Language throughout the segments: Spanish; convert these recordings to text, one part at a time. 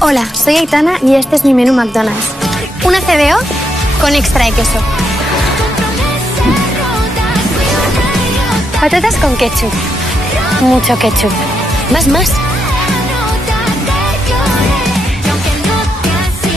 Hola, soy Aitana y este es mi menú McDonald's. Una CBO con extra de queso. Patatas con ketchup. Mucho ketchup. Más, más.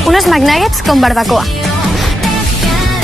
Unos McNuggets con barbacoa.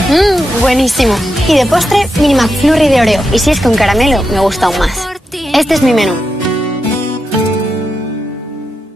Mmm, buenísimo. Y de postre, mini McFlurry de Oreo. Y si es con caramelo, me gusta aún más. Este es mi menú.